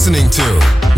listening to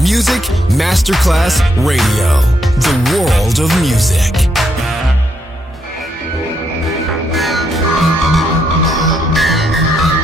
Music Masterclass Radio, the world of music.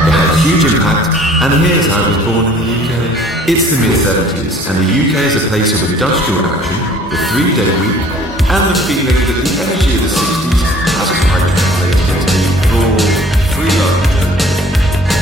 It had a huge impact, and here's how it was born in the UK. It's the mid-70s, and the UK is a place of industrial action, the three-day week, and the feeling that the energy of the 60s hasn't quite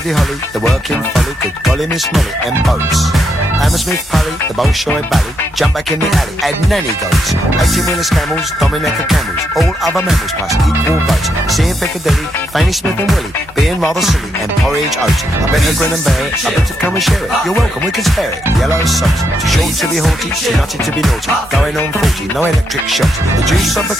Buddy Holly, the working folly, good golly Miss Molly, and boats. Hammersmith Pally, the Bolshoi Bally, jump back in the alley, add nanny goats. 18 wheelers camels, Dominica camels, all other mammals plus equal votes. Seeing Piccadilly, Fanny Smith and Willie, being rather silly, and porridge oats. I better grin and bear it, I bet better come and share it. You're welcome, we can spare it. Yellow socks, too short to be haughty, too nutty to be naughty. Going on 40, no electric shocks. The juice of the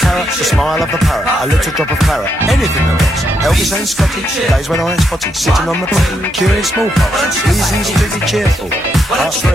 carrot, the smile of the parrot, a little drop of claret, anything that works. Elvis and Scotty, days when I ain't spotty, sitting on the potty, curing smallpox. Reasons to be cheerful. Part 3.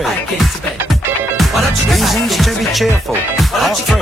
Reasons to be cheerful. Part 3.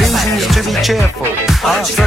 Reasons to be cheerful. Part 3.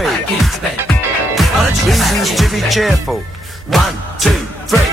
Reasons to be cheerful. One, two, three.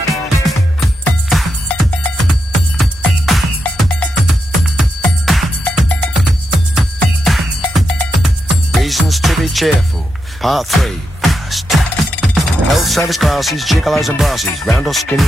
Reasons to be cheerful. Part 3. Health service classes, gigolos and brasses, round or skinny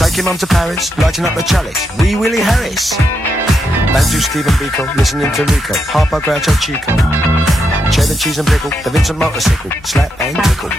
bottoms. Taking mum to Paris, lighting up the chalice. Wee Willie Harris. Bantu Stephen Biko, listening to Rico. Harper Groucho Chico. Cheddar cheese and pickle, the Vincent motorcycle. Slap and tickle.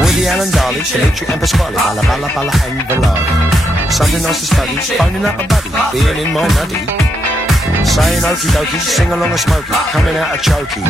Woody Allen Darley, Dimitri and Pasquale. Bala bala bala and Valari. Sunday nights to study, phoning up a buddy. Being in my nutty. Saying okie dokie, sing along a smoky. Coming out a chokey.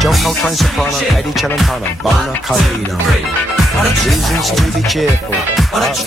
John Coltrane soprano, Eddie Celentano, Bona Carino. Reasons to be cheerful. Part.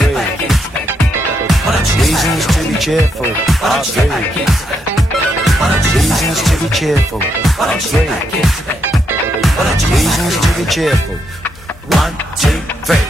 Reasons to be cheerful. Part. Reasons to be cheerful. Reasons to be cheerful. One, two, three.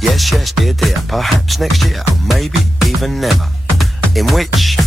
Yes, yes, dear, dear. Perhaps next year, or maybe even never. In which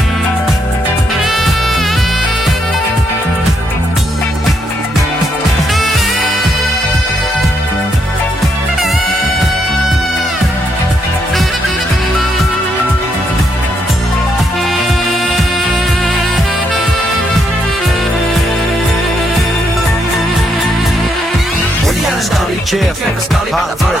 Part three.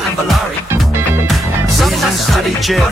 Reasons to be cheerful.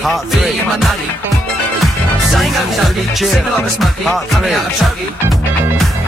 Part three. Reasons to be cheerful. Part three. Reasons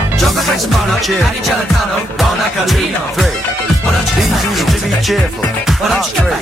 to be cheerful. Three. Reasons to be cheerful. Part three.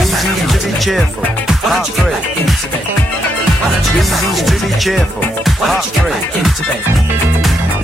Reasons to be cheerful. Part three. Reasons to be cheerful. Part three.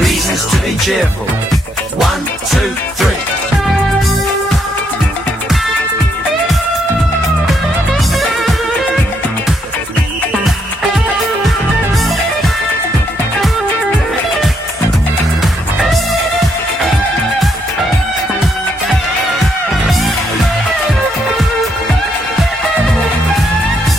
Reasons to be cheerful. One, two, three.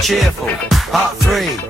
cheerful. Part three.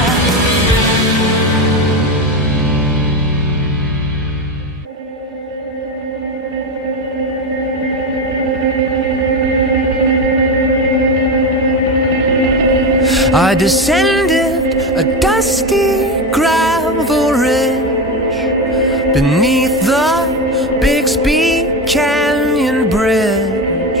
I descended a dusty gravel ridge beneath the Bixby Canyon Bridge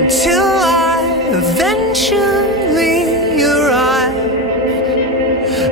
until I eventually arrived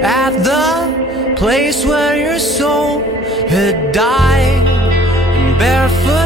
at the place where your soul had died and barefoot.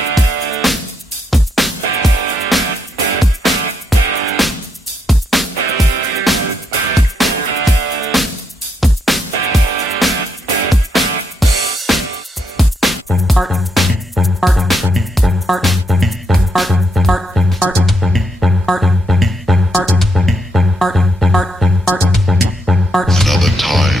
time.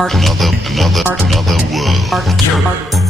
Another, another, another world.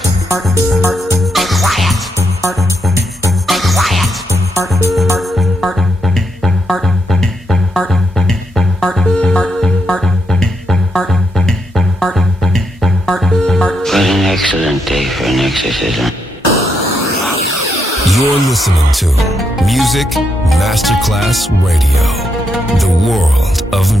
Masterclass Radio, the world of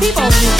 people do.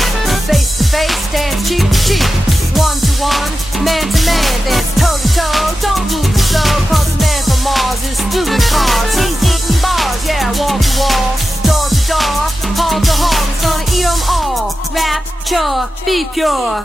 Face to face, dance cheek to cheek. One to one, man to man, dance toe to toe. Don't move slow, cause the man from Mars is through with cars. He's eating bars, yeah, wall to wall. Door to door, hall to hall. He's gonna eat them all. Rap, pure, be pure.